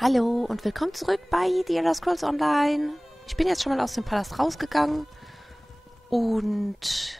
Hallo und willkommen zurück bei The Elder Scrolls Online. Ich bin jetzt schon mal aus dem Palast rausgegangen und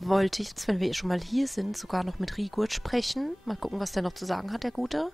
wollte jetzt, wenn wir schon mal hier sind, sogar noch mit Rigurt sprechen. Mal gucken, was der noch zu sagen hat, der Gute.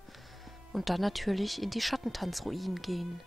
Und dann natürlich in die Schattentanzruinen gehen.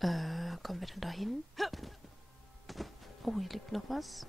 Äh, kommen wir denn da hin? Oh, hier liegt noch was.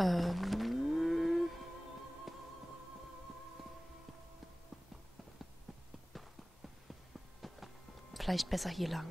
Ähm... Vielleicht besser hier lang.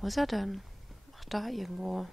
Wo ist er denn? Ach, da irgendwo.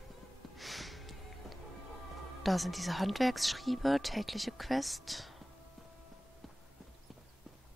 Da sind diese Handwerksschriebe, tägliche Quest.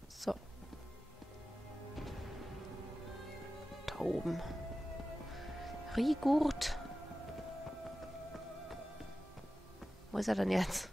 So. Da oben. Rigurt. Wo ist er denn jetzt?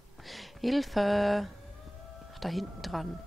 Hilfe! Ach, da hinten dran.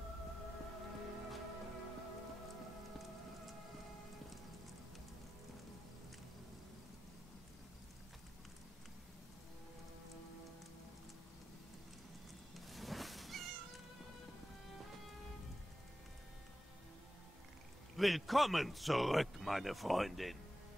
Willkommen zurück, meine Freundin.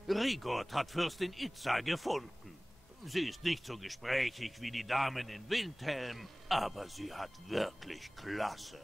Rigord hat Fürstin Itza gefunden. Sie ist nicht so gesprächig wie die Damen in Windhelm, aber sie hat wirklich Klasse.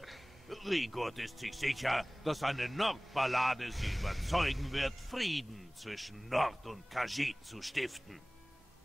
Rigord ist sich sicher, dass eine Nordballade sie überzeugen wird, Frieden zwischen Nord und Khajiit zu stiften.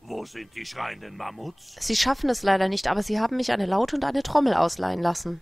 Wo sind die schreienden Mammuts? Sie schaffen es leider nicht, aber sie haben mich eine Laute und eine Trommel ausleihen lassen.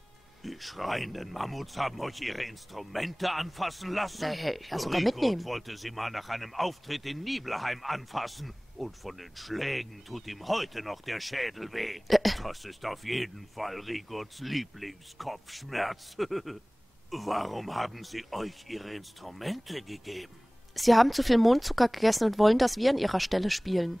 Die schreienden Mammuts haben euch ihre Instrumente anfassen lassen? Äh, ja, sogar mitnehmen. wollte sie mal nach einem Auftritt in Nibelheim anfassen. Und von den Schlägen tut ihm heute noch der Schädel weh. Das ist auf jeden Fall Rigords Lieblingskopfschmerz. Warum haben sie euch ihre Instrumente gegeben? Sie haben zu viel Mondzucker gegessen und wollen, dass wir an ihrer Stelle spielen.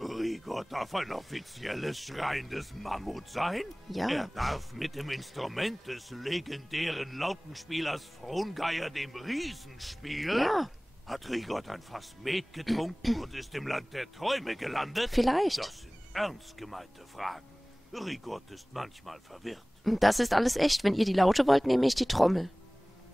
Rigord darf ein offizielles schreiendes Mammut sein? Ja. Er darf mit dem Instrument des legendären Lautenspielers Frongeier dem Riesen spielen? Ja. Hat Rigord ein Fass Met getrunken und ist im Land der Träume gelandet? Vielleicht. Das sind ernst gemeinte Fragen. Rigord ist manchmal verwirrt. Das ist alles echt. Wenn ihr die Laute wollt, nehme ich die Trommel.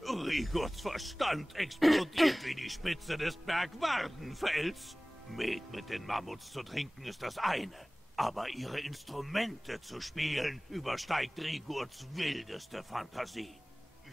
Rigords Verstand explodiert wie die Spitze des Bergwardenfels. Met mit den Mammuts zu trinken ist das eine. Aber ihre Instrumente zu spielen übersteigt Rigurds wildeste Fantasie.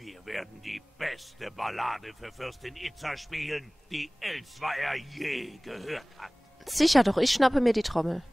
Wir werden die beste Ballade für Fürstin Itza spielen, die Elsweier je gehört hat. Sicher doch, ich schnappe mir die Trommel.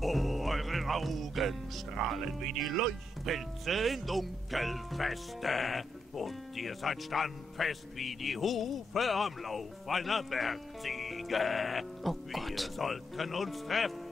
Oh, eure Augen strahlen wie die Leuchtpilze in Dunkelfeste. Und ihr seid standfest wie die Hufe am Lauf einer Bergziege. Oh Wir Gott. sollten uns treffen,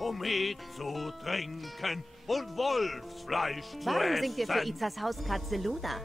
um Met zu trinken und Wolfsfleisch zu Warum essen. singt ihr für Izas Hauskatze Luna?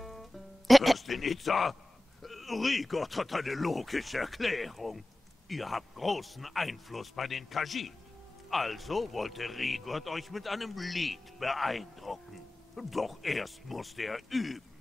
Fürstin Itza, Rigott hat eine logische Erklärung. Ihr habt großen Einfluss bei den Khajiit. Also wollte Rigott euch mit einem Lied beeindrucken. Doch erst musste er üben.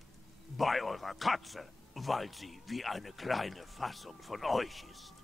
Bei eurer Katze, weil sie wie eine kleine Fassung von euch ist.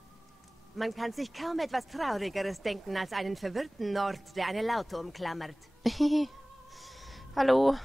Man kann sich kaum etwas Traurigeres denken als einen verwirrten Nord, der eine Laute umklammert. Hallo.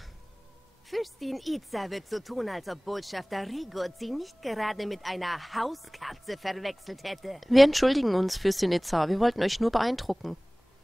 Fürstin Iza wird so tun, als ob Botschafter Rigurt sie nicht gerade mit einer Hauskatze verwechselt hätte. Wir entschuldigen uns für Sinitza. Wir wollten euch nur beeindrucken.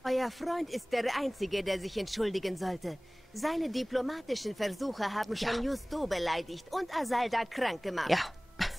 Euer Freund ist der Einzige, der sich entschuldigen sollte. Seine diplomatischen Versuche haben schon Ja. Justo beleidigt und Asalda krank gemacht. Ja.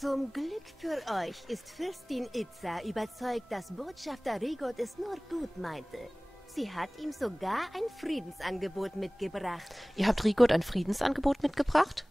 Zum Glück für euch ist Fürstin Itza überzeugt, dass Botschafter Rigord es nur gut meinte. Sie hat ihm sogar ein Friedensangebot mitgebracht. Ihr habt Rigord ein Friedensangebot mitgebracht?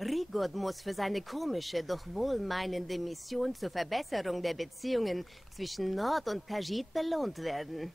Rigord muss für seine komische, doch wohlmeinende Mission zur Verbesserung der Beziehungen zwischen Nord und Khajiit belohnt werden.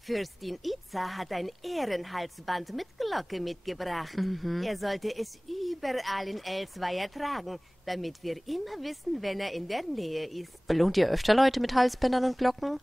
Fürstin Iza hat ein Ehrenhalsband mit Glocke mitgebracht. Er sollte es überall in Elsweier tragen, damit wir immer wissen, wenn er in der Nähe ist. Belohnt ihr öfter Leute mit Halsbändern und Glocken?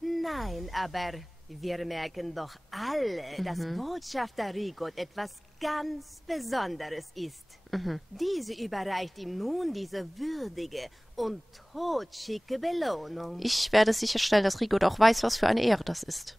Nein, aber Wir merken doch alle, mhm. dass Botschafter Rigot etwas ganz Besonderes ist. Mhm. Diese überreicht ihm nun diese würdige und totschicke Belohnung. Ich werde sicherstellen, dass Rigot auch weiß, was für eine Ehre das ist.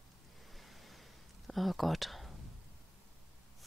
Oh Gott.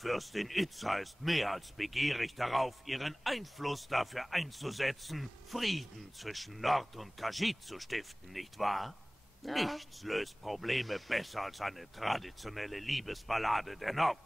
Fürstin Itza ist mehr als begierig darauf, ihren Einfluss dafür einzusetzen, Frieden zwischen Nord und Kajit zu stiften, nicht wahr? Ja. Nichts löst Probleme besser als eine traditionelle Liebesballade der Nord.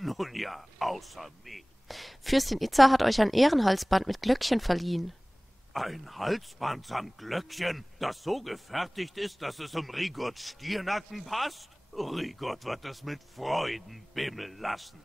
Nun ja, außer mir. Fürstin Itza hat euch ein Ehrenhalsband mit Glöckchen verliehen. Ein Halsband samt Glöckchen, das so gefertigt ist, dass es um Rigots Stiernacken passt? Rigot wird es mit Freuden bimmeln lassen.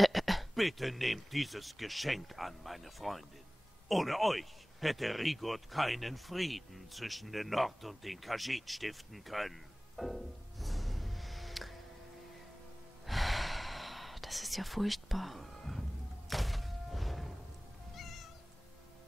Bitte nehmt dieses Geschenk an, meine Freundin. Ohne euch hätte Rigot keinen Frieden zwischen den Nord- und den Kajit stiften können. Das ist ja furchtbar.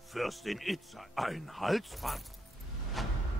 Fürstin Itza, ein Halsband.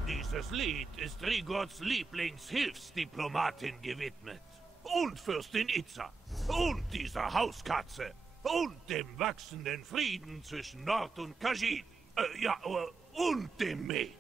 Dieses Lied ist Rigots Lieblingshilfsdiplomatin gewidmet. Und Fürstin Itza. Und dieser Hauskatze. Und dem wachsenden Frieden zwischen Nord und Kajit. Äh, ja, äh, und dem Med.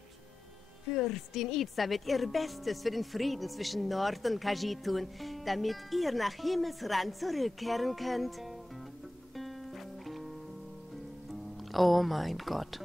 Fürstin Itza wird ihr Bestes für den Frieden zwischen Nord und Kajit tun, damit ihr nach Himmelsrand zurückkehren könnt. Oh mein Gott.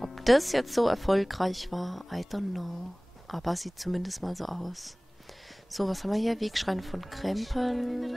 Ob das jetzt so erfolgreich war, I don't know. Aber sieht zumindest mal so aus. So, was haben wir hier? Wegschreien von Krempeln.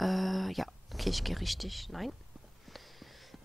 Äh, ja. Okay, ich gehe richtig. Nein.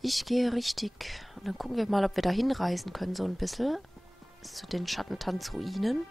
Ich gehe richtig. Und dann gucken wir mal, ob wir da hinreisen können, so ein bisschen. Zu den Schattentanzruinen.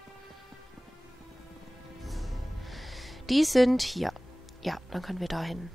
Die sind hier. Ja, dann können wir da hin.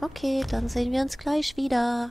Okay, dann sehen wir uns gleich wieder.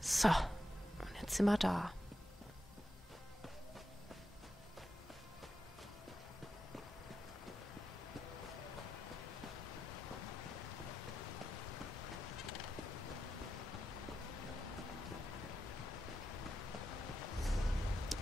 So. Und jetzt sind wir da.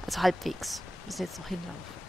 Also halbwegs. Wir müssen jetzt noch hinlaufen.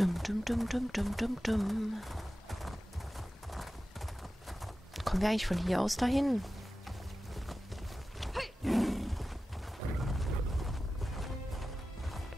Dum, dum, dum, dum, dum, dum, dum. Kommen wir eigentlich von hier aus dahin?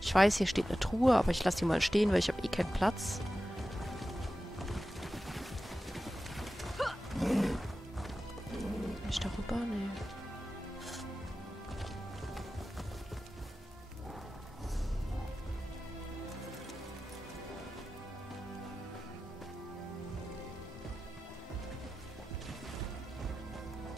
Ich weiß, hier steht eine Truhe, aber ich lasse die mal stehen, weil ich habe eh keinen Platz. Ich darüber? Nee.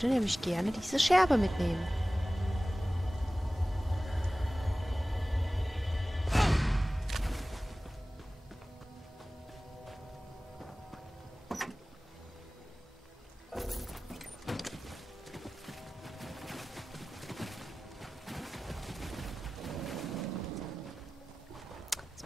würde nämlich gerne diese Scherbe mitnehmen.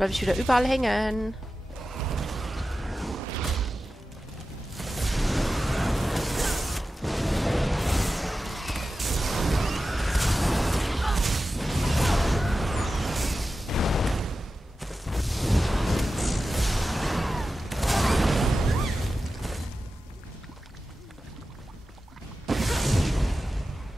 Bleibe ich wieder überall hängen.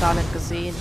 gar nicht gesehen.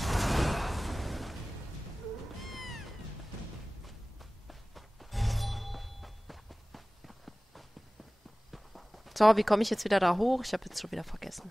So, wie komme ich jetzt wieder da hoch? Ich habe jetzt schon wieder vergessen.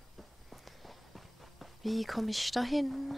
Wie komme ich da hin?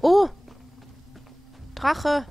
Oh! Drache!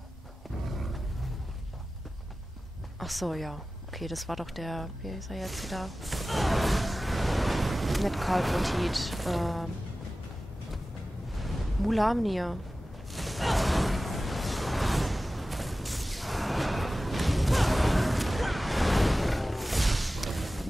Ach so, ja. Okay, das war doch der... Wie ist er jetzt wieder? Nicht Karl Potit. Ähm... Mulamnir.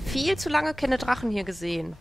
Viel zu lange keine Drachen hier gesehen.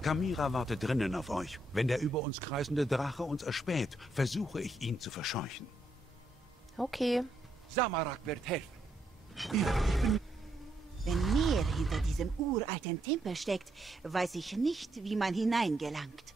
Kamira wartet drinnen auf euch. Wenn der über uns kreisende Drache uns erspäht, versuche ich ihn zu verscheuchen. Okay. Samarak wird helfen. Wenn mehr hinter diesem uralten Tempel steckt, weiß ich nicht, wie man hineingelangt.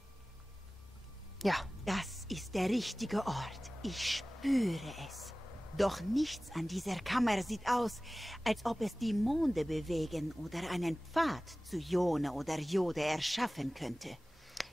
Ja. Das ist der richtige Ort. Ich spüre es. Doch nichts an dieser Kammer sieht aus, als ob es die Monde bewegen oder einen Pfad zu Jone oder Jode erschaffen könnte.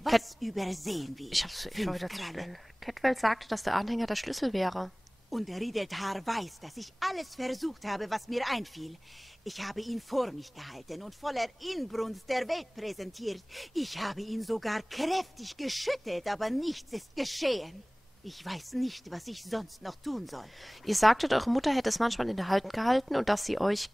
Was Cat übersehen wir? Ich hab's ich war wieder zu schnell. Catwell sagte, dass der Anhänger der Schlüssel wäre. Und Riedeltar weiß, dass ich alles versucht habe, was mir einfiel. Ich habe ihn vor mich gehalten und voller Inbrunst der Welt präsentiert. Ich habe ihn sogar kräftig geschüttet, aber nichts ist geschehen. Ich weiß nicht, was ich sonst noch tun soll. Ihr sagtet, eure Mutter hätte es manchmal in der Hand gehalten und dass sie euch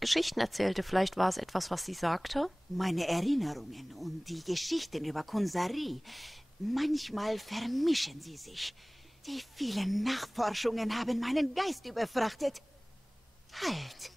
Geschichten erzählte. Vielleicht war es etwas, was sie sagte? Meine Erinnerungen und die Geschichten über Kunsari, manchmal vermischen sie sich. Die vielen Nachforschungen haben meinen Geist überfrachtet. Halt!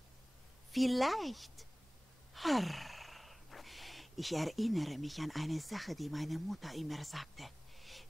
Vielleicht. Herr. Ich erinnere mich an eine Sache, die meine Mutter immer sagte.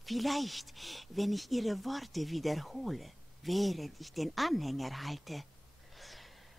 Vielleicht, wenn ich ihre Worte wiederhole, während ich den Anhänger halte.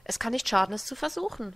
Es kann nicht schaden, es zu versuchen.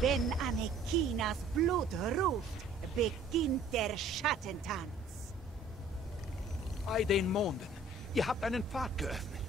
Wenn Anekinas Blut ruft, beginnt der Schattentanz. Bei den Monden. Ihr habt einen Pfad geöffnet.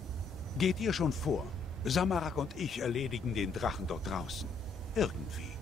Geht ihr schon vor? Samarak und ich erledigen den Drachen dort draußen. Irgendwie.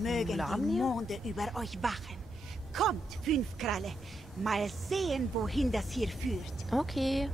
Mögen die? Monde über euch wachen. Kommt, Fünfkralle. Mal sehen, wohin das hier führt. Okay.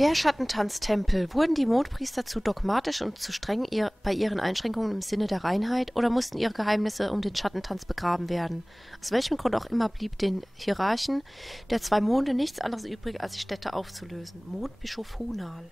Der Schattentanztempel. Wurden die Mondpriester zu dogmatisch und zu streng ihr, bei ihren Einschränkungen im Sinne der Reinheit oder mussten ihre Geheimnisse um den Schattentanz begraben werden? Aus welchem Grund auch immer blieb den Hierarchen der zwei Monde nichts anderes übrig, als die Städte aufzulösen. Mondbischof Hunal.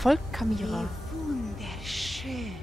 Folgt Kamira. Wie wunderschön.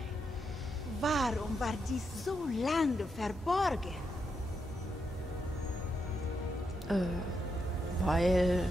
Warum war dies so lange verborgen? Äh, weil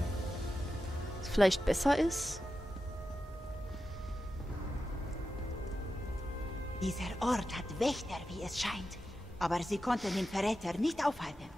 es vielleicht besser ist? Dieser Ort hat Wächter, wie es scheint. Aber sie konnten den Verräter nicht aufhalten.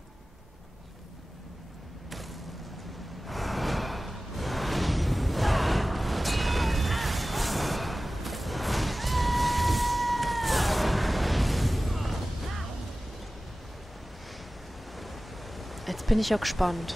Jetzt bin ich ja gespannt.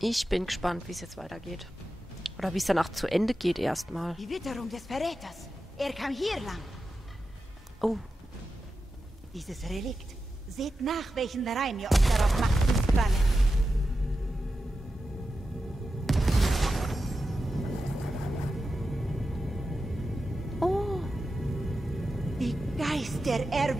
Ich bin gespannt, wie es jetzt weitergeht. Oder wie es danach zu Ende geht erstmal. Die Witterung des Verräters. Er kam hier lang. Oh, Dieses Relikt. Seht nach, welchen Reim ihr euch darauf macht, Fünfkralle.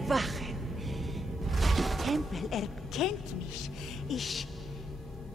Erwachen. Der Tempel erkennt mich. Ich...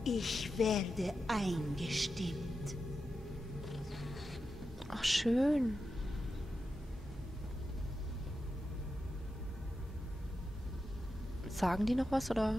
Ich werde eingestimmt. ach schön. Sagen die noch was oder?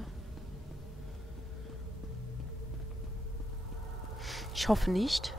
Ich hoffe nicht.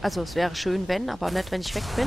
Also es wäre schön, wenn, aber nicht, wenn ich weg bin.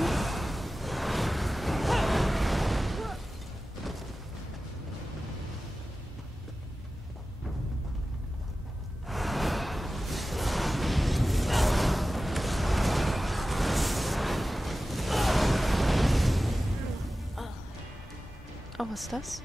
Oh, was ist das?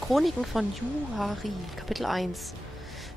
Chroniken von Juhari, Kapitel 1.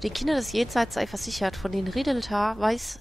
Den Kindern des Jenseits sei versichert, von den Riedeltar weiß,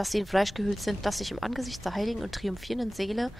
dass sie in Fleisch gehüllt sind, dass sich im Angesicht der heiligen und triumphierenden Seele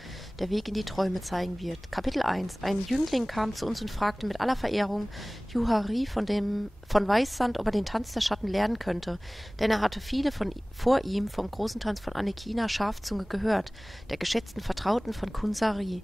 der Weg in die Träume zeigen wird. Kapitel 1 Ein Jüngling kam zu uns und fragte mit aller Verehrung Juhari von, dem, von Weißsand, ob er den Tanz der Schatten lernen könnte, denn er hatte viele von, vor ihm vom großen Tanz von Anekina Schafzunge gehört, der geschätzten Vertrauten von Kunsari.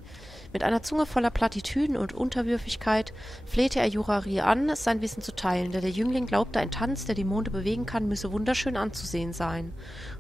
Mit einer Zunge voller Plattitüden und Unterwürfigkeit flehte er Jurari an, sein Wissen zu teilen, denn der Jüngling glaubte, ein Tanz, der die Monde bewegen kann, müsse wunderschön anzusehen sein.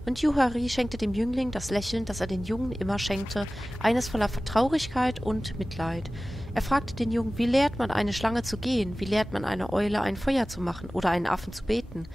Und Juhari schenkte dem Jüngling das Lächeln, das er den Jungen immer schenkte, eines voller Traurigkeit und Mitleid. Er fragte den Jungen, wie lehrt man eine Schlange zu gehen, wie lehrt man eine Eule ein Feuer zu machen oder einen Affen zu beten.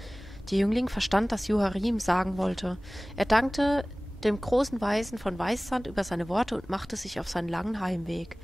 Der Jüngling verstand, Juhari ihm sagen wollte. Er dankte dem großen Weisen von Weißsand über seine Worte und machte sich auf seinen langen Heimweg.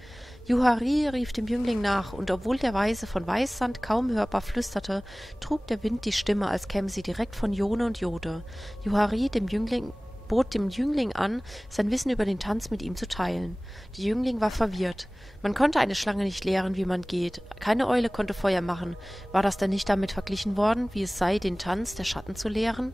Juhari rief dem Jüngling nach, und obwohl der Weise von Weißsand kaum hörbar flüsterte, trug der Wind die Stimme, als käme sie direkt von Jone und Jode. Juhari dem Jüngling bot dem Jüngling an, sein Wissen über den Tanz mit ihm zu teilen. Der Jüngling war verwirrt. Man konnte eine Schlange nicht lehren, wie man geht. Keine Eule konnte Feuer machen. War das denn nicht damit verglichen worden, wie es sei, den Tanz der Schatten zu lehren?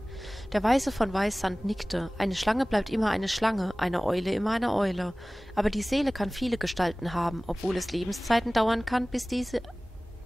Der Weise von Weißsand nickte. Eine Schlange bleibt immer eine Schlange, eine Eule immer eine Eule. Aber die Seele kann viele Gestalten haben, obwohl es Lebenszeiten dauern kann, bis diese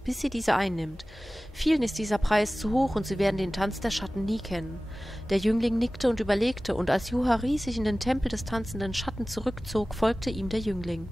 bis sie diese einnimmt. Vielen ist dieser Preis zu hoch und sie werden den Tanz der Schatten nie kennen. Der Jüngling nickte und überlegte, und als Juhari sich in den Tempel des tanzenden Schatten zurückzog, folgte ihm der Jüngling.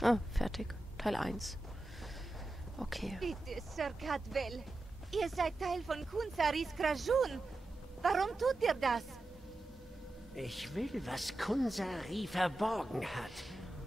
Ah, fertig. Teil 1. Okay. Bitte, Sir Cadwell. Ihr seid Teil von Kunsaris Krajun. Warum tut ihr das? Ich will, was Kunsari verborgen hat.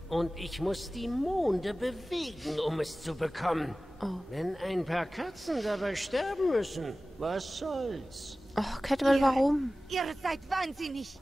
Und ich muss die Monde bewegen, um es zu bekommen. Oh. Wenn ein paar Katzen dabei sterben müssen, was soll's? Ach, Cadwell, warum? Ihr seid wahnsinnig.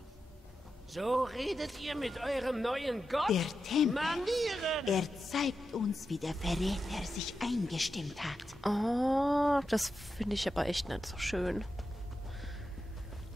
So redet ihr mit eurem neuen Gott? Der Tempel. Manieren! Er zeigt uns, wie der Verräter sich eingestimmt hat. Oh, das finde ich aber echt nicht so schön.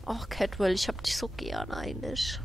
Ach, Cadwell, ich hab dich so gern eigentlich.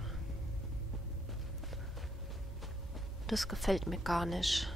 Das gefällt mir gar nicht.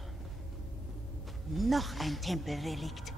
Noch ein Tempelrelikt.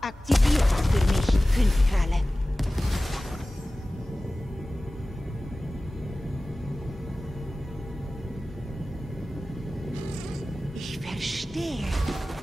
Aktiviert für mich, Fünfkralle. Ich verstehe.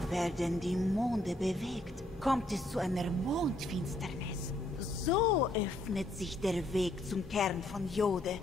Werden die Monde bewegt, kommt es zu einer Mondfinsternis. So öffnet sich der Weg zum Kern von Jode.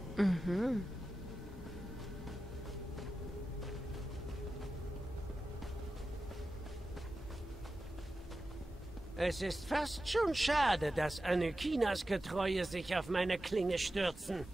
Es ist fast schon schade, dass Anukinas Getreue sich auf meine Klinge stürzen.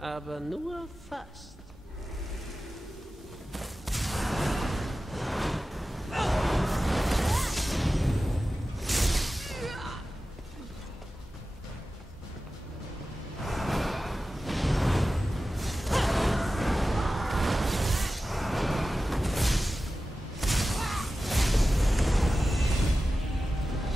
Aber nur fast.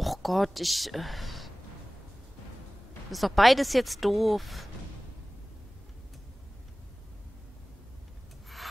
Och Gott, ich. Äh, ist doch beides jetzt doof.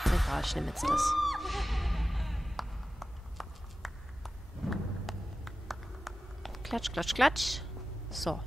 Egal, ich nehme jetzt das. Klatsch, klatsch, klatsch. So.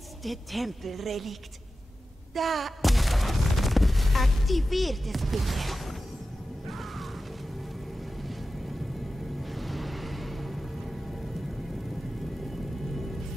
Letzte Tempelrelikt. Da ist es. Aktiviert es bitte.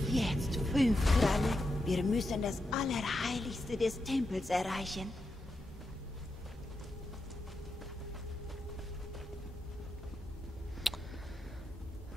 Jetzt fünf Kralle. Wir müssen das Allerheiligste des Tempels erreichen.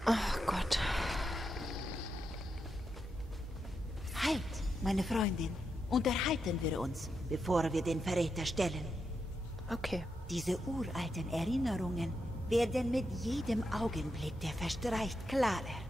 Oh Gott. Halt, meine Freundin. Unterhalten wir uns, bevor wir den Verräter stellen. Okay. Diese uralten Erinnerungen werden mit jedem Augenblick, der verstreicht, klarer.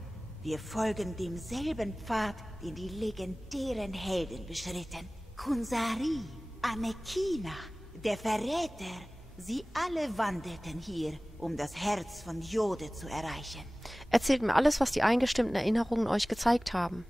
Wir folgen demselben Pfad, den die legendären Helden beschritten. Kunsari, Anekina, der Verräter, sie alle wandelten hier, um das Herz von Jode zu erreichen. Erzählt mir alles, was die eingestimmten Erinnerungen euch gezeigt haben.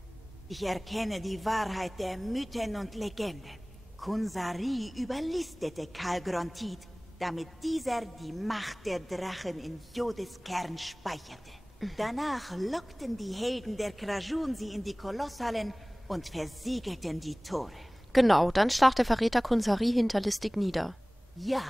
Ich erkenne die Wahrheit der Mythen und Legenden. Kunsari überlistete Kalgrontit, damit dieser die Macht der Drachen in Jodes Kern speicherte. Danach lockten die Helden der Krajun sie in die Kolossalen und versiegelten die Tore. Genau, dann stach der Verräter Kunsari hinterlistig nieder. Ja,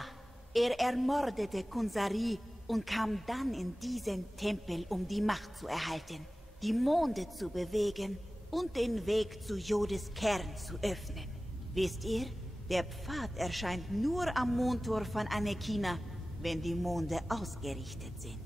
er ermordete Kunsari und kam dann in diesen Tempel, um die Macht zu erhalten, die Monde zu bewegen und den Weg zu Jodes Kern zu öffnen. Wisst ihr, der Pfad erscheint nur am Mondtor von Anekina, wenn die Monde ausgerichtet sind.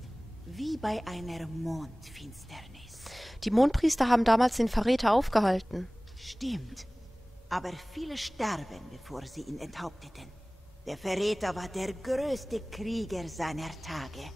Wie bei einer Mondfinsternis. Die Mondpriester haben damals den Verräter aufgehalten. Stimmt. Aber viele starben, bevor sie ihn enthaupteten. Der Verräter war der größte Krieger seiner Tage.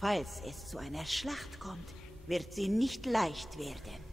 Falls es zu einer Schlacht kommt, wird sie nicht leicht werden.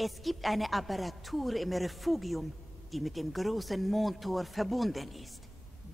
Es gibt eine Apparatur im Refugium, die mit dem großen Mondtor verbunden ist.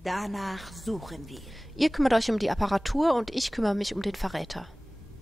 Danach suchen wir. Ihr kümmert euch um die Apparatur und ich kümmere mich um den Verräter.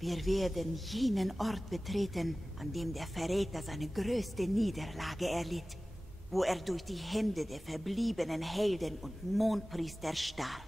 Wir werden jenen Ort betreten, an dem der Verräter seine größte Niederlage erlitt, wo er durch die Hände der verbliebenen Helden und Mondpriester starb.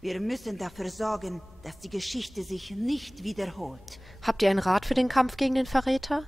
Wir müssen dafür sorgen, dass die Geschichte sich nicht wiederholt. Habt ihr einen Rat für den Kampf gegen den Verräter?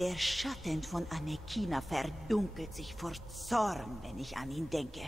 Der Schatten von Anekina verdunkelt sich vor Zorn, wenn ich an ihn denke.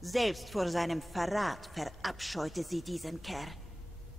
Selbst vor seinem Verrat verabscheute sie diesen Kerl.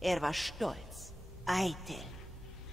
Er war stolz, eitel,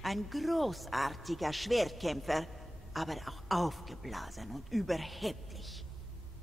ein großartiger Schwertkämpfer, aber auch aufgeblasen und überheblich.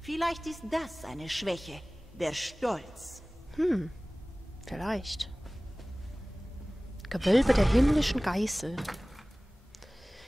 Vielleicht ist das seine Schwäche, der Stolz. Hm, vielleicht. Gewölbe der himmlischen Geißel.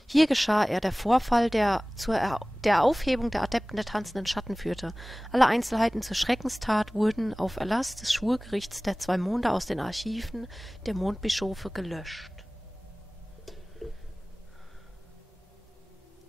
Hier geschah er der Vorfall, der zur er der Aufhebung der Adepten der tanzenden Schatten führte. Alle Einzelheiten zur Schreckenstat wurden auf Erlass des Schwurgerichts der zwei Monde aus den Archiven der Mondbischofe gelöscht.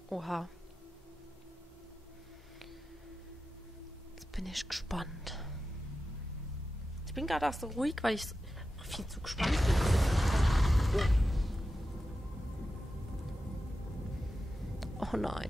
Oha. Jetzt bin ich gespannt. Ich bin gerade auch so ruhig, weil ich viel zu gespannt bin. Oh nein.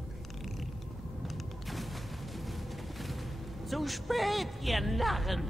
Zu spät, ihr Narren!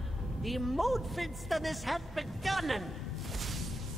Die Mondfinsternis hat begonnen!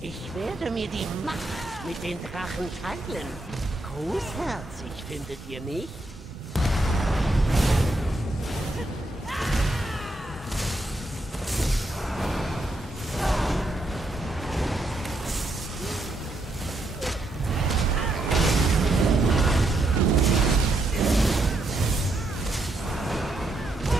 Ich werde mir die Macht mit den Drachen teilen. Großherzig, findet ihr nicht?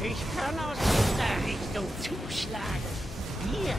Ich kann aus dieser Richtung zuschlagen. Hier,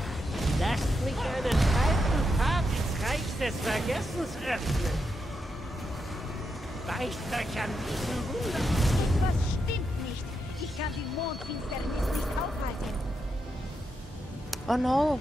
lasst mich einen alten Pfad ins Reich des Vergessens öffnen. Weicht euch an diesem Wunder. Was stimmt nicht? Ich kann die Mondfinsternis nicht aufhalten. Oh no.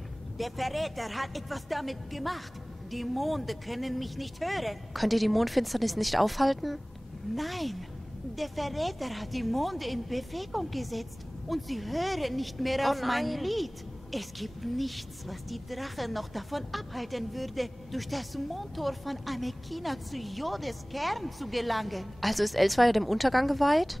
Der Verräter hat etwas damit gemacht. Die Monde können mich nicht hören. Könnt ihr die Mondfinsternis nicht aufhalten? Nein, der Verräter hat die Monde in Bewegung gesetzt und sie hören nicht mehr Oh auf mein nein. Lied. Es gibt nichts, was die Drachen noch davon abhalten würde, durch das Mondtor von Amekina zu Jodes Kern zu gelangen. Also ist Elsweier dem Untergang geweiht?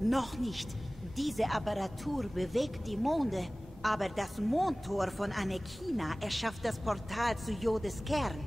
Noch nicht. Diese Apparatur bewegt die Monde, aber das Mondtor von Anekina erschafft das Portal zu Jodes Kern.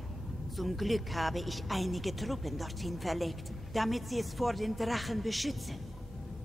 Zum Glück habe ich einige Truppen dorthin verlegt, damit sie es vor den Drachen beschützen.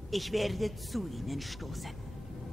Ich werde zu ihnen stoßen.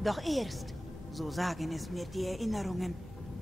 Doch erst, so sagen es mir die Erinnerungen,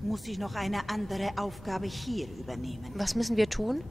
muss ich noch eine andere Aufgabe hier übernehmen. Was müssen wir tun?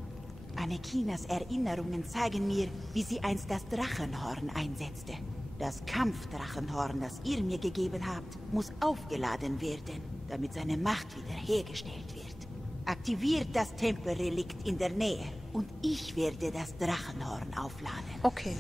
Anekinas Erinnerungen zeigen mir, wie sie einst das Drachenhorn einsetzte. Das Kampfdrachenhorn, das ihr mir gegeben habt, muss aufgeladen werden, damit seine Macht wiederhergestellt wird. Aktiviert das Tempelrelikt in der Nähe und ich werde das Drachenhorn aufladen. Okay.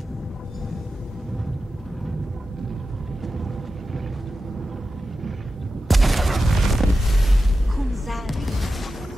Kunsari,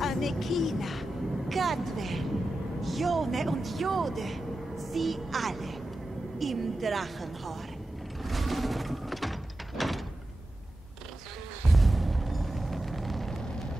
Anekina, Kadwe, Jone und Jode, sie alle im Drachenhorn.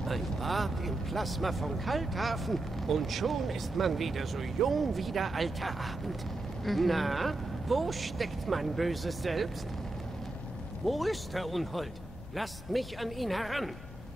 Ein Bad im Plasma von Kalthafen und schon ist man wieder so jung wie der alte Abend. Na, wo steckt mein böses Selbst? Wo ist der Unhold? Lasst mich an ihn heran.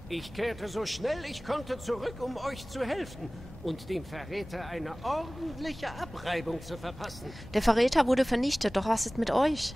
Ich kehrte so schnell ich konnte zurück, um euch zu helfen und dem Verräter eine ordentliche Abreibung zu verpassen. Der Verräter wurde vernichtet, doch was ist mit euch?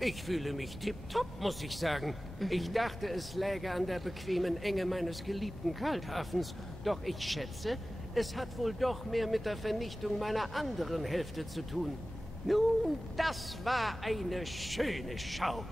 Ich fühle mich tipptopp, muss ich sagen. Ich dachte, es läge an der bequemen Enge meines geliebten Kalthafens. Doch ich schätze, es hat wohl doch mehr mit der Vernichtung meiner anderen Hälfte zu tun. Nun, das war eine schöne Schau.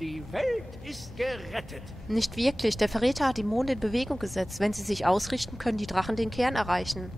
Die Welt ist gerettet. Nicht wirklich. Der Verräter hat die Monde in Bewegung gesetzt. Wenn sie sich ausrichten, können die Drachen den Kern erreichen.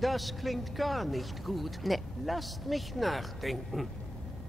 Das klingt gar nicht gut. Nee. Lasst mich nachdenken.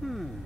Hm.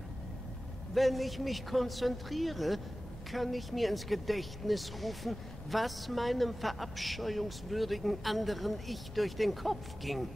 Wenn ich mich konzentriere, kann ich mir ins Gedächtnis rufen, was meinem verabscheuungswürdigen anderen Ich durch den Kopf ging.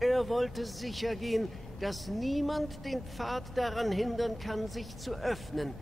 Er wollte sicher gehen, dass niemand den Pfad daran hindern kann, sich zu öffnen.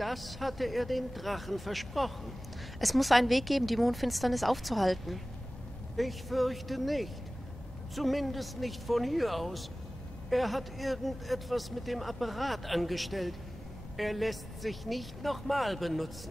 Das hatte er den Drachen versprochen. Es muss einen Weg geben, die Mondfinsternis aufzuhalten. Ich fürchte nicht. Zumindest nicht von hier aus. Er hat irgendetwas mit dem Apparat angestellt. Er lässt sich nicht nochmal benutzen.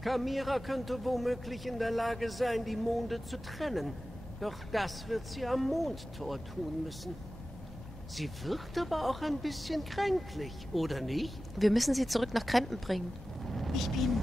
Kamira könnte womöglich in der Lage sein, die Monde zu trennen. Doch das wird sie am Mondtor tun müssen. Sie wirkt aber auch ein bisschen kränklich, oder nicht? Wir müssen sie zurück nach Krempen bringen. Ich bin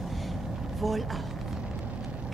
wohlauf.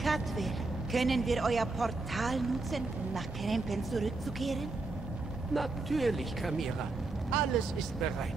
Katwil, können wir euer Portal nutzen, um nach Krempen zurückzukehren? Natürlich, Kamira. Alles ist bereit.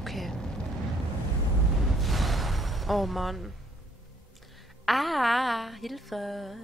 Okay. Oh Mann. Ah, Hilfe.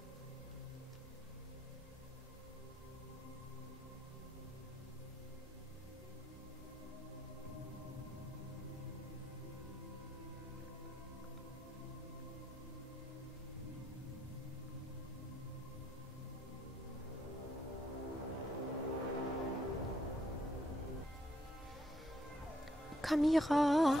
Kamira.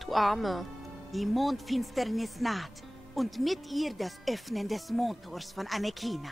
Du Arme. Die Mondfinsternis naht und mit ihr das Öffnen des Mondtors von Anekina.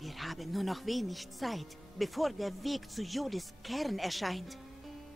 Wir haben nur noch wenig Zeit, bevor der Weg zu Jodis Kern erscheint.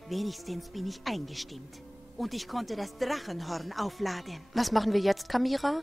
Wenigstens bin ich eingestimmt. Und ich konnte das Drachenhorn aufladen. Was machen wir jetzt, Kamira?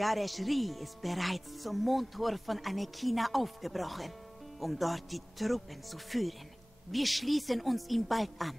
Garesh Ri ist bereits zum Mondtor von Anekina aufgebrochen, um dort die Truppen zu führen. Wir schließen uns ihm bald an.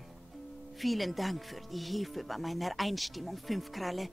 Vielen Dank für die Hilfe bei meiner Einstimmung, Fünfkralle.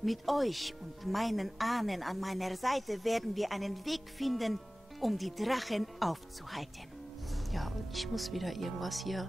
Mit euch und meinen Ahnen an meiner Seite werden wir einen Weg finden, um die Drachen aufzuhalten. Ja, und ich muss wieder irgendwas hier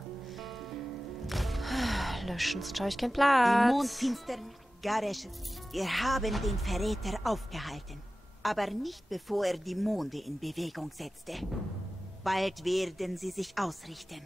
löschen. Sonst habe ich keinen Platz. Garesh, wir haben den Verräter aufgehalten. Aber nicht bevor er die Monde in Bewegung setzte. Bald werden sie sich ausrichten.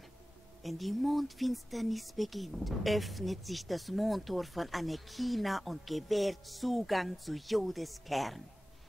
Wenn die Mondfinsternis beginnt, öffnet sich das Mondtor von Anekina und gewährt Zugang zu Jodes Kern.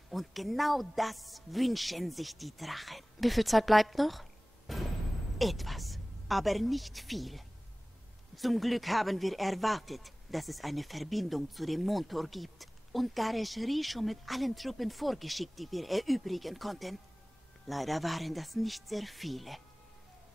Und genau das wünschen sich die Drachen. Wie viel Zeit bleibt noch? Etwas, aber nicht viel. Zum Glück haben wir erwartet, dass es eine Verbindung zu dem Mondtor gibt und Garesh schon mit allen Truppen vorgeschickt, die wir erübrigen konnten. Leider waren das nicht sehr viele.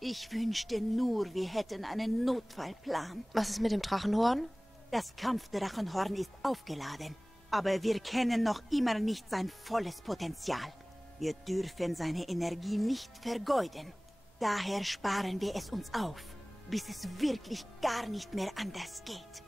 Ich wünschte nur, wir hätten einen Notfallplan. Was ist mit dem Drachenhorn? Das Kampfdrachenhorn ist aufgeladen, aber wir kennen noch immer nicht sein volles Potenzial. Wir dürfen seine Energie nicht vergeuden. Daher sparen wir es uns auf. bis es wirklich gar nicht mehr anders geht.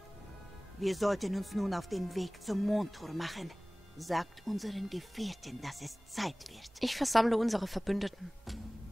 Wir sollten uns nun auf den Weg zum Mondtor machen. Sagt unseren Gefährten, dass es Zeit wird. Ich versammle unsere Verbündeten.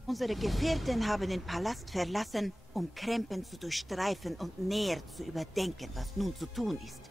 Unsere Gefährten haben den Palast verlassen, um Krempen zu durchstreifen und näher zu überdenken, was nun zu tun ist.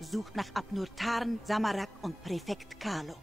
Sucht nach Abnurtarn, Samarak und Präfekt Kalo.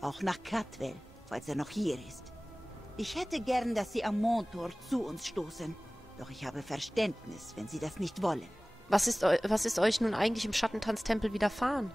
Auch nach Katwell, falls er noch hier ist. Ich hätte gern, dass Sie am Mondtor zu uns stoßen. Doch ich habe Verständnis, wenn Sie das nicht wollen. Was ist, was ist euch nun eigentlich im Schattentanztempel widerfahren?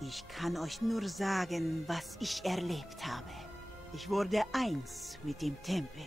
Ich kann euch nur sagen, was ich erlebt habe. Ich wurde eins mit dem Tempel.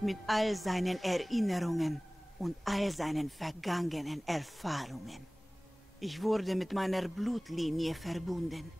Mit all seinen Erinnerungen und all seinen vergangenen Erfahrungen. Ich wurde mit meiner Blutlinie verbunden.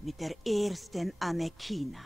Mit der ersten Anekina.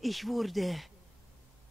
Ich wurde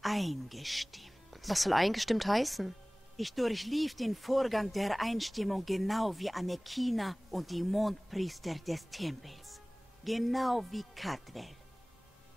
eingestimmt. Was soll eingestimmt heißen? Ich durchlief den Vorgang der Einstimmung genau wie Anekina und die Mondpriester des Tempels. Genau wie Katwell.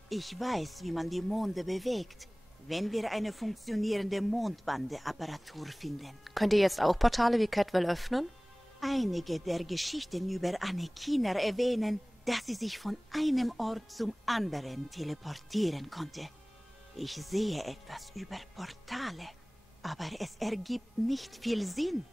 Ich weiß, wie man die Monde bewegt, wenn wir eine funktionierende Mondbandeapparatur finden. Könnt ihr jetzt auch Portale wie Catwell öffnen? Einige der Geschichten über Anekina erwähnen, dass sie sich von einem Ort zum anderen teleportieren konnte. Ich sehe etwas über Portale, aber es ergibt nicht viel Sinn.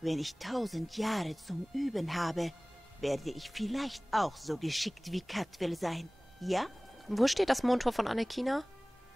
Wenn ich tausend Jahre zum Üben habe, werde ich vielleicht auch so geschickt wie Katwell sein, ja? Wo steht das Mondtor von Anekina?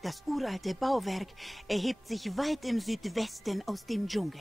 Das uralte Bauwerk erhebt sich weit im Südwesten aus dem Dschungel.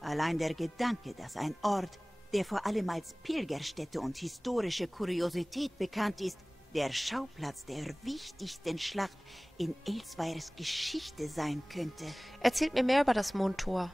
Allein der Gedanke, dass ein Ort, der vor allem als Pilgerstätte und historische Kuriosität bekannt ist, der Schauplatz der wichtigsten Schlacht in Elsweirs Geschichte sein könnte. Erzählt mir mehr über das Mondtor.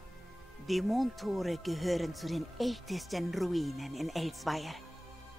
Die Mondtore gehören zu den ältesten Ruinen in Elsweir.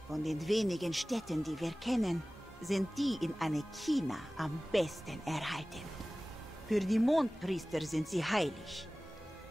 Von den wenigen Städten, die wir kennen, sind die in Anekina am besten erhalten. Für die Mondpriester sind sie heilig.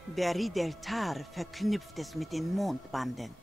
Der Rideltar verknüpft es mit den Mondbanden.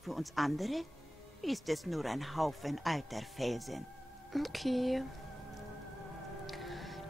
Für uns andere ist es nur ein Haufen alter Felsen. Okay.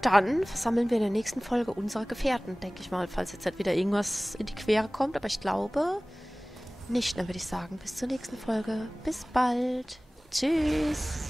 Dann versammeln wir in der nächsten Folge unsere Gefährten, denke ich mal, falls jetzt halt wieder irgendwas in die Quere kommt. Aber ich glaube nicht. Dann würde ich sagen, bis zur nächsten Folge. Bis bald. Tschüss.